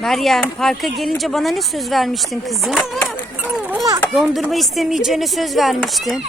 Meryem parka gelince bana ne söz vermiştin kızım? Dondurma istemeyeceğine söz vermiştin.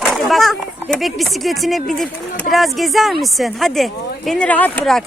Hadi bak bebek bisikletine binip biraz gezer misin? Hadi beni rahat bırak.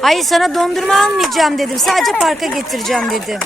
Hayır sana dondurma almayacağım dedim. Sadece parka getireceğim dedim.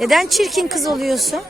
Neden çirkin kız oluyorsun?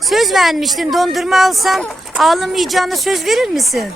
Söz vermiştin dondurma alsam ağlamayacağına söz verir misin?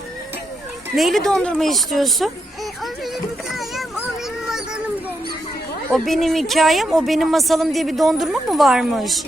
Neyli dondurma istiyorsun? E, o benim hikayem, o benim adamım dondurma. O benim hikayem, o benim masalım diye bir dondurma mı varmış?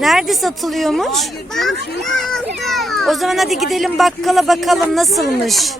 Nerede satılıyormuş? Bakkalda. O zaman hadi gidelim bakkala bakalım nasılmış.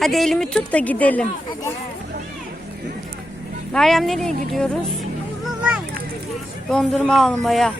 Hadi elimi tut da gidelim. Meryem nereye gidiyoruz? Dondurma almaya.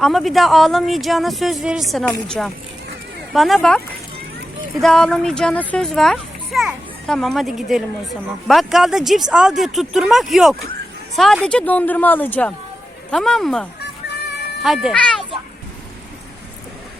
Ama bir daha ağlamayacağına söz verirsen alacağım. Bana bak. Bir daha ağlamayacağına söz ver. Söz. Tamam hadi gidelim o zaman. Bakkalda cips al diye tutturmak yok. Sadece dondurma alacağım. Tamam mı? Hadi. Hayır.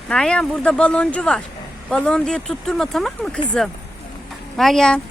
Meryem burada baloncu var. Balon diye tutturma tamam mı kızım? Meryem.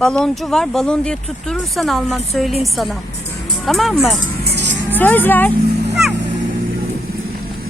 Baloncu var. Balon diye tutturursan almam söyleyeyim sana. Tamam mı? Söz ver.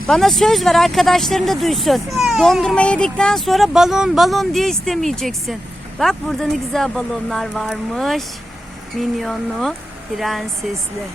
Bana söz ver arkadaşların da duysun. Dondurma yedikten sonra balon balon diye istemeyeceksin. Bak burada ne güzel balonlar varmış. Minyonlu, prensesli.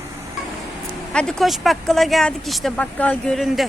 Hadi koş bakkala geldik işte bakkal göründü.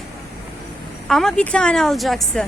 Ama bir tane alacaksın.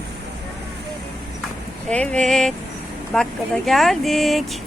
Evet. Bakkala geldik.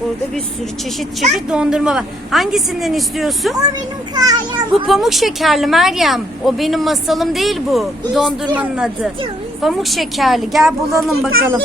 Burada bir sürü çeşit çeşit dondurma var. Hangisinden istiyorsun? O benim hikayem. Bu pamuk şekerli Meryem. O benim masalım değil bu. Bu dondurmanın adı. Pamuk şekerli. Gel bulalım bakalım.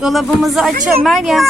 Dolabımızı açalım Meryem.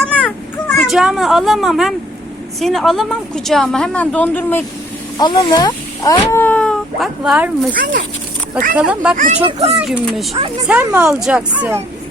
Kucağıma alamam hem seni alamam kucağıma. Hemen dondurmayı alalım. Aa, bak varmış. Anne. Bakalım bak bu çok üzgünmüş. Sen mi alacaksın?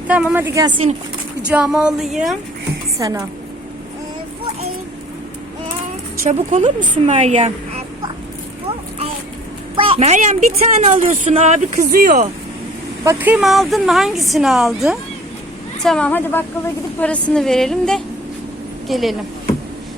Tamam hadi gel seni kucağıma alayım. Sana. Çabuk olur musun Meryem? Meryem bir tane alıyorsun abi kızıyor. Bakayım aldın mı hangisini aldın? Tamam hadi bakkala gidip parasını verelim de gelelim.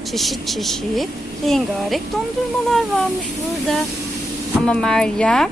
Çeşit çeşit rengarenk dondurmalar varmış burada. Ama Meryem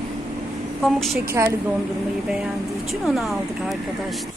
pamuk şekerli dondurmayı beğendiği için onu aldık arkadaşlar.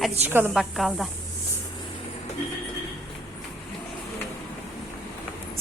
Hadi çıkalım bakkaldan.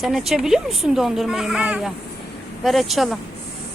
Sen açabiliyor musun dondurmayı Meryem? Ver açalım.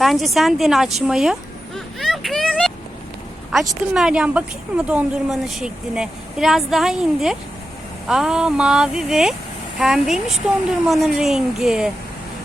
Bence sen dene açmayı. Açtım Meryem. Bakayım mı dondurmanın şekline? Biraz daha indir. Aa mavi ve pembeymiş dondurmanın rengi.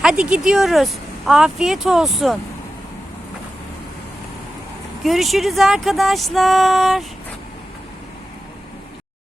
Hadi gidiyoruz. Afiyet olsun. Görüşürüz arkadaşlar.